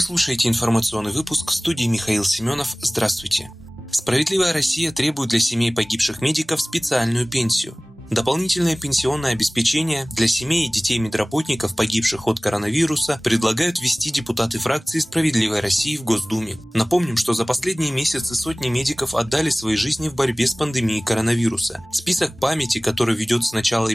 Вы слушаете информационный выпуск в студии Михаил Семенов. Здравствуйте. Справедливая Россия требует для семей погибших медиков специальную пенсию – Дополнительное пенсионное обеспечение для семей и детей медработников, погибших от коронавируса, предлагают ввести депутаты фракции «Справедливой России» в Госдуме. Напомним, что за последние месяцы сотни медиков отдали свои жизни в борьбе с пандемией коронавируса. Список памяти, который ведет с начала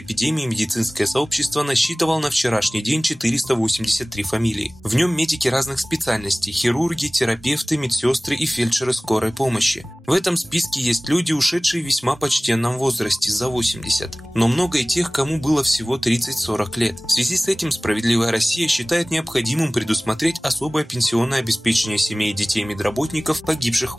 эпидемии медицинское сообщество, насчитывал на вчерашний день 483 фамилии. В нем медики разных специальностей – хирурги, терапевты, медсестры и фельдшеры скорой помощи. В этом списке есть люди, ушедшие в весьма почтенном возрасте, за 80 70, но много и тех, кому было всего 30-40 лет. В связи с этим «Справедливая Россия» считает необходимым предусмотреть особое пенсионное обеспечение семей и детей медработников, погибших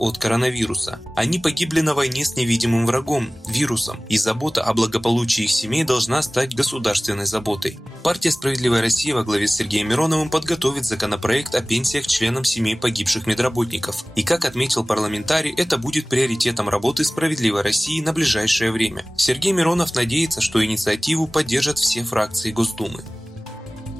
от коронавируса. Они погибли на войне с невидимым врагом – вирусом, и забота о благополучии их семей должна стать государственной заботой. Партия «Справедливая Россия» во главе с Сергеем Мироновым подготовит законопроект о пенсиях членам семей погибших медработников. И как отметил парламентарий, это будет приоритетом работы «Справедливой России» на ближайшее время. Сергей Миронов надеется, что инициативу поддержат все фракции Госдумы.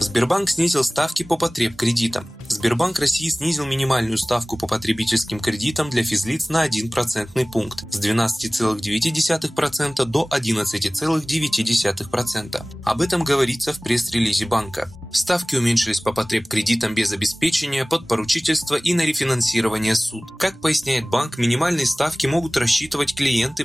Сбербанк снизил ставки по потреб кредитам. Сбербанк России снизил минимальную ставку по потребительским кредитам для физлиц на 1 процентный пункт с 12,9% до 11,9%. Об этом говорится в пресс-релизе банка. Ставки уменьшились по потреб кредитам без обеспечения, под поручительство и на рефинансирование суд. Как поясняет банк, минимальные ставки могут рассчитывать клиенты,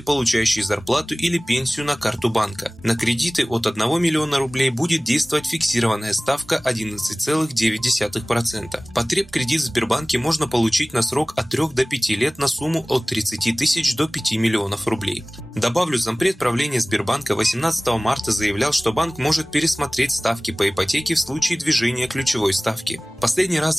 получающие зарплату или пенсию на карту банка. На кредиты от 1 миллиона рублей будет действовать фиксированная ставка 11,9%. Потреб кредит в Сбербанке можно получить на срок от 3 до 5 лет на сумму от 30 тысяч до 5 миллионов рублей. Добавлю, зампред правления Сбербанка 18 марта заявлял, что банк может пересмотреть ставки по ипотеке в случае движения ключевой ставки. Последний раз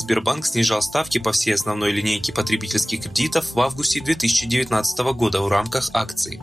Сбербанк снижал ставки по всей основной линейке потребительских кредитов в августе 2019 года в рамках акций.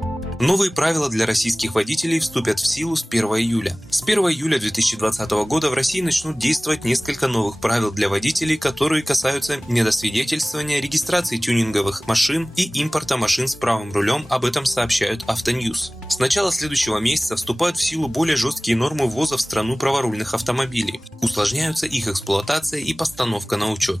Новые правила для российских водителей вступят в силу с 1 июля. С 1 июля 2020 года в России начнут действовать несколько новых правил для водителей, которые касаются медосвидетельствования, регистрации тюнинговых машин и импорта машин с правым рулем, об этом сообщают Автоньюз. С начала следующего месяца вступают в силу более жесткие нормы ввоза в страну праворульных автомобилей. Усложняются их эксплуатация и постановка на учет.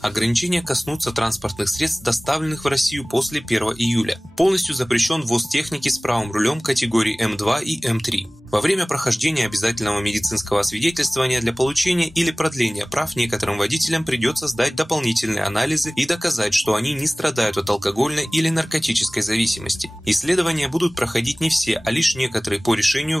Ограничения коснутся транспортных средств, доставленных в Россию после 1 июля. Полностью запрещен ввоз техники с правым рулем категории М2 и М3 во время прохождения обязательного медицинского освидетельствования для получения или продления прав некоторым водителям придется сдать дополнительные анализы и доказать, что они не страдают от алкогольной или наркотической зависимости. Исследования будут проходить не все, а лишь некоторые по решению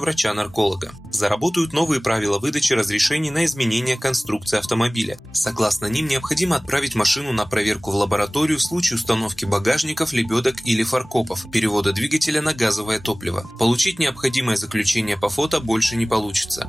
врача-нарколога. Заработают новые правила выдачи разрешений на изменение конструкции автомобиля. Согласно ним, необходимо отправить машину на проверку в лабораторию в случае установки багажников, лебедок или фаркопов, перевода двигателя на газовое топливо. Получить необходимое заключение по фото больше не получится.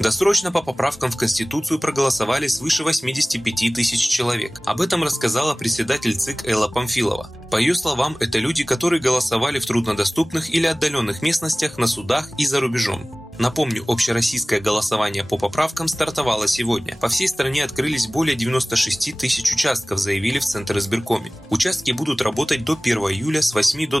Досрочно по поправкам в Конституцию проголосовали свыше 85 тысяч человек. Об этом рассказала председатель ЦИК Элла Памфилова. По ее словам, это люди, которые голосовали в труднодоступных или отдаленных местностях, на судах и за рубежом. Напомню, общероссийское голосование по поправкам стартовало сегодня. По всей стране открылись более 96 тысяч участков, заявили в Центр избиркоме. Участки будут работать до 1 июля с 8 до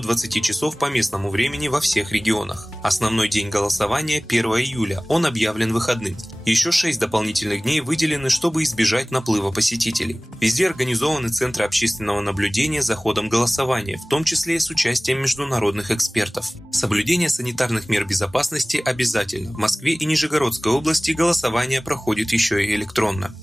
20 часов по местному времени во всех регионах. Основной день голосования 1 июля, он объявлен выходным. Еще 6 дополнительных дней выделены, чтобы избежать наплыва посетителей. Везде организованы центры общественного наблюдения за ходом голосования, в том числе с участием международных экспертов. Соблюдение санитарных мер безопасности обязательно в Москве и Нижегородской области голосование проходит еще и электронно.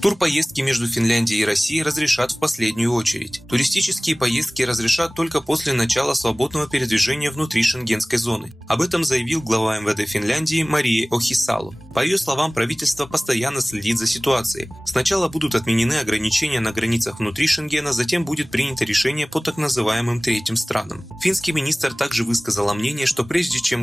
Турпоездки между Финляндией и Россией разрешат в последнюю очередь. Туристические поездки разрешат только после начала свободного передвижения внутри шенгенской зоны. Об этом заявил глава МВД Финляндии Мария Охисалу. По ее словам, правительство постоянно следит за ситуацией. Сначала будут отменены ограничения на границах внутри Шенгена, затем будет принято решение по так называемым третьим странам. Финский министр также высказал мнение, что прежде чем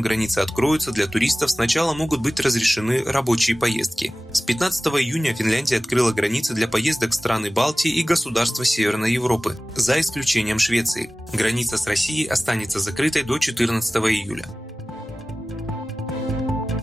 границы откроются для туристов, сначала могут быть разрешены рабочие поездки. С 15 июня Финляндия открыла границы для поездок страны Балтии и государства Северной Европы, за исключением Швеции. Граница с Россией останется закрытой до 14 июля.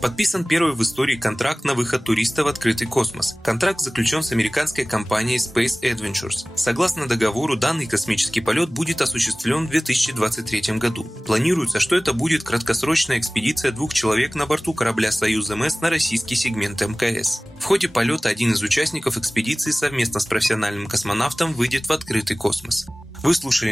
Подписан первый в истории контракт на выход туриста в открытый космос. Контракт заключен с американской компанией Space Adventures. Согласно договору, данный космический полет будет осуществлен в 2023 году. Планируется, что это будет краткосрочная экспедиция двух человек на борту корабля «Союз МС» на российский сегмент МКС. В ходе полета один из участников экспедиции совместно с профессиональным космонавтом выйдет в открытый космос. Вы слушали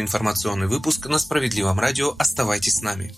информационный выпуск на Справедливом радио. Оставайтесь с нами.